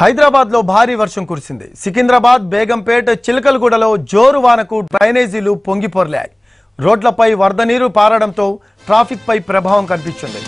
హైదరాబాద్లో భారీ వర్షం కురిసింది. సికింద్రాబాద్ బేగంపేట్ చిలకలగూడలో జోరు వానకు డ్రైనేజీలు పొంగిపొర్లాయి రోడ్లపై వరద నీరు పారడంతో ట్రాఫిక్ పై ప్రభావం కనిపించింది.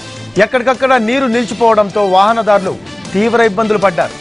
ఎక్కడికక్కడ నీరు నిలిచిపోవడంతో వాహనదారులు తీవ్ర ఇబ్బందులు పడ్డారు.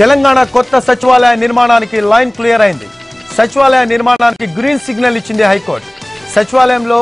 తెలంగాణ కొత్త సచివాలయ నిర్మాణానికి లైన్ క్లియర్ అయింది. సచివాలయ నిర్మాణానికి గ్రీన్ సిగ్నల్ ఇచ్చింది హైకోర్టు. సచివాలయంలో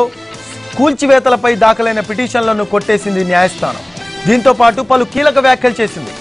కూల్చివేతలపై దాఖలైన పిటిషన్లను కొట్టేసింది న్యాయస్థానం. దీంతో పాటు పలు కీలక వ్యాఖ్యలు చేసింది.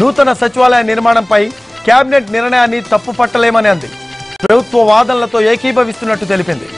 నూతన సచివాలయ నిర్మాణంపై కేబినెట్ నిర్ణయాన్ని తప్పు పట్టలేమని అంది. ప్రభుత్వ వాదనలతో ఏకీభవిస్తున్నట్టు తెలిపింది.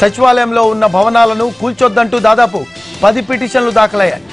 సచివాలయంలో ఉన్న భవనాలను కూల్చొద్దంటూ దాదాపు పది పిటిషన్లు దాఖలయ్యాయి.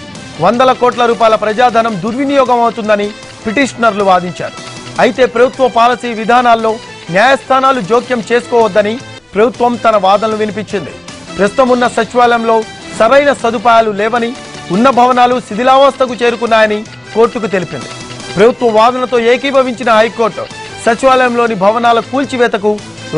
వందల కోట్ల రూపాయల ప్రజాధనం దుర్వినియోగం అవుతుందని పిటిషనర్లు వాదించారు. అయితే ప్రభుత్వ పాలసీ విధానాల్లో న్యాయస్థానాలు జోక్యం చేసుకోవద్దని ప్రభుత్వం తన వాదనలు వినిపించింది. ప్రస్తుతం ఉన్న సచివాలయంలో సరైన సదుపాయాలు లేవని ఉన్న భవనాలు శిథిలావస్థకు చేరుకున్నాయని కోర్టుకు తెలిపింది. ప్రభుత్వ వాదనతో ఏకీభవించిన హైకోర్టు సచివాలయంలోని భవనాల కూల్చివేతకు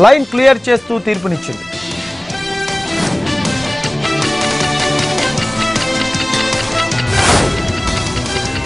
లైన్ క్లియర్ చేస్తూ తీర్పునిచ్చింది.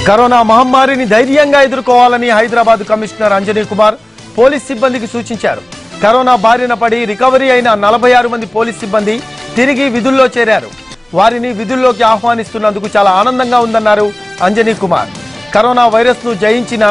కరోనా మహమ్మారిని ధైర్యంగా ఎదుర్కోవాలని హైదరాబాద్ కమిషనర్ అంజనీ కుమార్ పోలీస్ సిబ్బందికి సూచించారు. కరోనా బారిన పడి రికవరీ అయిన నలభై ఆరు మంది పోలీస్ సిబ్బంది తిరిగి విధుల్లో చేరారు. వారిని విధుల్లోకి ఆహ్వానిస్తున్నందుకు చాలా ఆనందంగా ఉందన్నారు అంజనీ కుమార్. కరోనా వైరస్ను జయించిన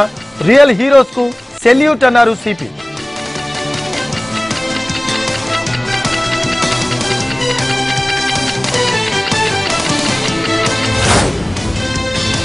రియల్ హీరోస్కు సెల్యూట్ అన్నారు సిపి.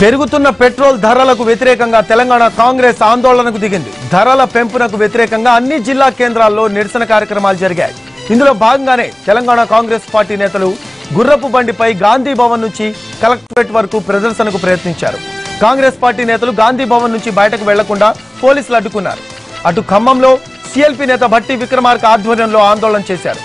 పెరుగుతున్న పెట్రోల్ ధరలకు వ్యతిరేకంగా తెలంగాణ కాంగ్రెస్ ఆందోళనకు దిగింది. ధరల పెంపునకు వ్యతిరేకంగా అన్ని జిల్లా కేంద్రాల్లో నిరసన కార్యక్రమాలు జరిగాయి. ఇందులో భాగంగానే తెలంగాణ కాంగ్రెస్ పార్టీ నేతలు గుర్రపు బండిపై గాంధీ భవన్ నుంచి కలెక్టరేట్ వరకు ప్రదర్శనకు ప్రయత్నించారు. కాంగ్రెస్ పార్టీ నేతలు గాంధీ భవన్ నుంచి బయటకు వెళ్ళకుండా పోలీసులు అడ్డుకున్నారు. అటు ఖమ్మంలో సిఎల్పి నేత భట్టి విక్రమార్క ఆధ్వర్యంలో ఆందోళన చేశారు.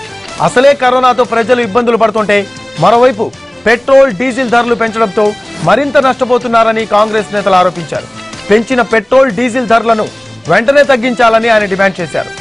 అసలే కరోనాతో ప్రజలు ఇబ్బందులు పడుతుంటే మరోవైపు పెట్రోల్ డీజిల్ ధరలు పెంచడంతో మరింత నష్టపోతున్నారని కాంగ్రెస్ నేతలు ఆరోపించారు. పెంచిన పెట్రోల్ డీజిల్ ధరలను వెంటనే తగ్గించాలని ఆయన డిమాండ్ చేశారు.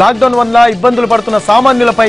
లాక్డౌన్ వల్ల ఇబ్బందులు పడుతున్న సామాన్యులపై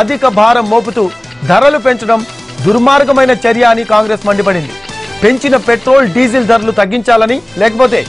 అధిక భారం మోపుతూ ధరలు పెంచడం దుర్మార్గమైన చర్య అని కాంగ్రెస్ మండిపడింది. పెంచిన పెట్రోల్ డీజిల్ ధరలు తగ్గించాలని లేకపోతే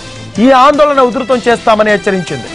ఈ ఆందోళన ఉధృతం చేస్తామని హెచ్చరించింది.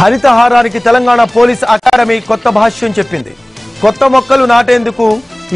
హరితహారానికి తెలంగాణ పోలీస్ అకాడమీ కొత్త భాష్యం చెప్పింది. కొత్త మొక్కలు నాటేందుకు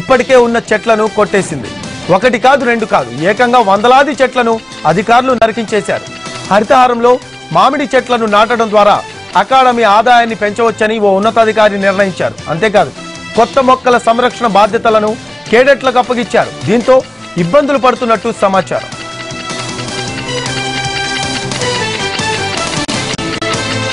ఇప్పటికే ఉన్న చెట్లను కొట్టేసింది. ఒకటి కాదు రెండు కాదు. ఏకంగా వందలాది చెట్లను అధికారులు నరికించేశారు. హరితహారంలో మామిడి చెట్లను నాటడం ద్వారా అకాడమీ ఆదాయాన్ని పెంచవచ్చని ఓ ఉన్నతాధికారి నిర్ణయించారు. అంతేకాదు కొత్త మొక్కల సంరక్షణ బాధ్యతలను కేడెట్లకు అప్పగించారు దీంతో ఇబ్బందులు పడుతున్నట్టు సమాచారం.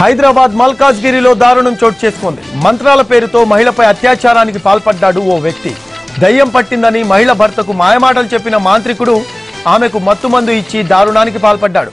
హైదరాబాద్ మల్కాజ్గిరిలో దారుణం చోటు చేసుకుంది. మంత్రాల పేరుతో మహిళపై అత్యాచారానికి పాల్పడ్డాడు ఓ వ్యక్తి. దయ్యం పట్టిందని మహిళ భర్తకు మాయమాటలు చెప్పిన మాంత్రికుడు ఆమెకు మత్తుమందు ఇచ్చి దారుణానికి పాల్పడ్డాడు.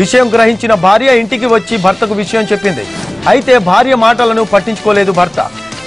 విషయం గ్రహించిన భార్య ఇంటికి వచ్చి భర్తకు విషయం చెప్పింది. అయితే భార్య మాటలను పట్టించుకోలేదు భర్త.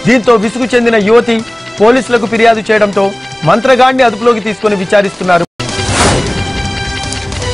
దీంతో విసుగు చెందిన యువతి పోలీసులకు ఫిర్యాదు చేయడంతో మంత్రగాడిని అదుపులోకి తీసుకుని విచారిస్తున్నారు.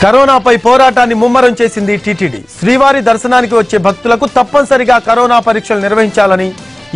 కరోనాపై పోరాటాన్ని ముమ్మరం చేసింది టీటీడీ. శ్రీవారి దర్శనానికి వచ్చే భక్తులకు తప్పనిసరిగా కరోనా పరీక్షలు నిర్వహించాలని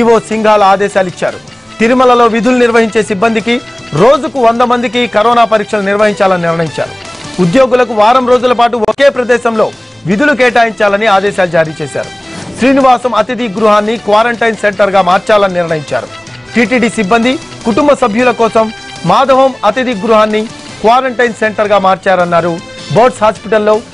ఈవో సింఘాల ఆదేశాలిచ్చారు. తిరుమలలో విధులు నిర్వహించే సిబ్బందికి రోజుకు వంద మందికి కరోనా పరీక్షలు నిర్వహించాలని నిర్ణయించారు. ఉద్యోగులకు వారం రోజుల పాటు ఒకే ప్రదేశంలో విధులు కేటాయించాలని ఆదేశాలు జారీ చేశారు. శ్రీనివాసం అతిథి గృహాన్ని క్వారంటైన్ సెంటర్గా మార్చాలని నిర్ణయించారు. టీటీడీ సిబ్బంది కుటుంబ సభ్యుల కోసం మాధవం అతిథి గృహాన్ని క్వారంటైన్ సెంటర్గా మార్చారన్నారు. బోర్డ్స్ హాస్పిటల్లో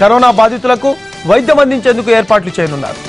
కరోనా బాధితులకు వైద్యం అందించేందుకు ఏర్పాట్లు చేయనున్నారు.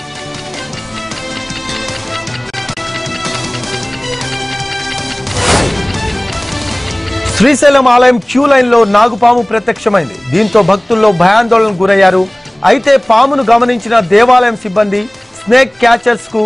శ్రీశైలం ఆలయం క్యూ లైన్లో నాగుపాము ప్రత్యక్షమైంది. దీంతో భక్తుల్లో భయాందోళనకు గురయ్యారు. అయితే పామును గమనించిన దేవాలయం సిబ్బంది స్నేక్ క్యాచర్స్కు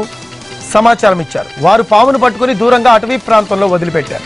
సమాచారం ఇచ్చారు వారు పామును పట్టుకుని దూరంగా అటవీ ప్రాంతంలో వదిలిపెట్టారు.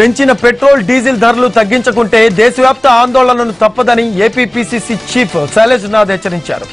పెంచిన పెట్రోల్ డీజిల్ ధరలు తగ్గించకుంటే దేశవ్యాప్త ఆందోళనను తప్పదని ఏపీపీసీసీ చీఫ్ శైలజనాథ్ హెచ్చరించారు.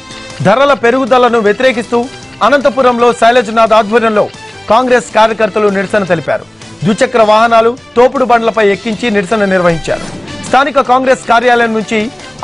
ధరల పెరుగుదలను వ్యతిరేకిస్తూ అనంతపురంలో శైలజనాథ్ ఆధ్వర్యంలో కాంగ్రెస్ కార్యకర్తలు నిరసన తెలిపారు. ద్విచక్ర వాహనాలు తోపుడు బండ్లపై ఎక్కించి నిరసన నిర్వహించారు. స్థానిక కాంగ్రెస్ కార్యాలయం నుంచి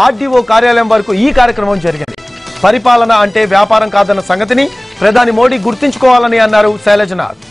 ఆర్డీఓ కార్యాలయం వరకు ఈ కార్యక్రమం జరిగింది. పరిపాలన అంటే వ్యాపారం కాదన్న సంగతిని ప్రధాని మోడీ గుర్తుంచుకోవాలని అన్నారు శైలజనాథ్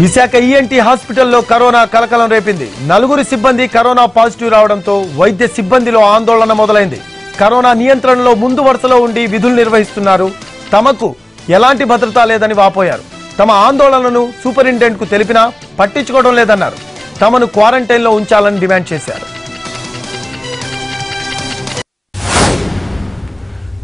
విశాఖ ఈఎన్టీ హాస్పిటల్లో కరోనా కలకలం రేపింది. నలుగురు సిబ్బంది కరోనా పాజిటివ్ రావడంతో వైద్య సిబ్బందిలో ఆందోళన మొదలైంది. కరోనా నియంత్రణలో ముందు వరుసలో ఉండి విధులు నిర్వహిస్తున్నారు. తమకు ఎలాంటి భద్రత లేదని వాపోయారు. తమ ఆందోళనను సూపరింటెండెంట్కు తెలిపినా పట్టించుకోవడం లేదన్నారు. తమను క్వారంటైన్లో ఉంచాలని డిమాండ్ చేశారు.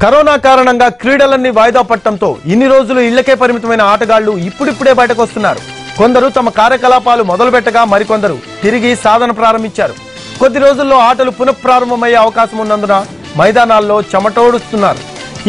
కరోనా కారణంగా క్రీడలన్నీ వాయిదా పట్టడంతో ఇన్ని రోజులు ఇళ్ళకే పరిమితమైన ఆటగాళ్ళు ఇప్పుడిప్పుడే బయటకు వస్తున్నారు. కొందరు తమ కార్యకలాపాలు మొదలుపెట్టగా మరికొందరు తిరిగి సాధన ప్రారంభించారు. కొద్ది రోజుల్లో ఆటలు పునఃప్రారంభమయ్యే అవకాశం ఉన్నందున మైదానాల్లో చెమటోడుస్తున్నారు.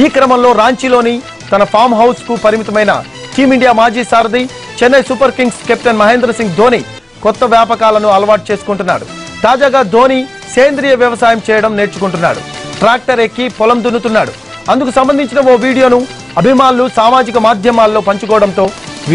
ఈ క్రమంలో రాంచీలోని తన ఫామ్ హౌస్కు పరిమితమైన టీమిండియా మాజీ సారథి Chennai super kings captain Mahendra Singh Dhoni కొత్త వ్యాపకాలను అలవాటు చేసుకుంటున్నాడు. తాజాగా ధోని సేంద్రియ వ్యవసాయం చేయడం నేర్చుకుంటున్నాడు. ట్రాక్టర్ ఎక్కి పొలం దున్నుతున్నాడు. అందుకు సంబంధించిన ఓ వీడియోను అభిమానులు సామాజిక మాధ్యమాల్లో పంచుకోవడంతో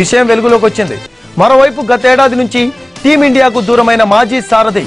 విషయం వెలుగులోకి వచ్చింది. మరోవైపు గతేడాది నుంచి టీమిండియాకు దూరమైన మాజీ సారథి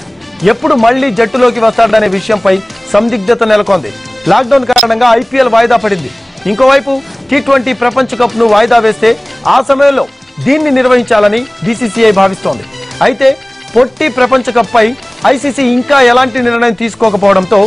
ఎప్పుడు మళ్ళీ జట్టులోకి వస్తాడనే విషయంపై సందిగ్ధత నెలకొంది. లాక్డౌన్ కారణంగా ఐపీఎల్ వాయిదా పడింది. ఇంకోవైపు టీ ట్వంటీ ప్రపంచ కప్ను వాయిదా వేస్తే ఆ సమయంలో దీన్ని నిర్వహించాలని బీసీసీఐ భావిస్తోంది. అయితే పొట్టి ప్రపంచ కప్ పై ఐసీసీ ఇంకా ఎలాంటి నిర్ణయం తీసుకోకపోవడంతో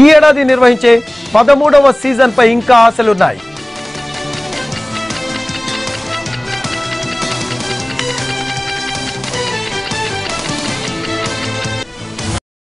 ఈ ఏడాది నిర్వహించే పదమూడవ సీజన్ పై ఇంకా ఆశలున్నాయి.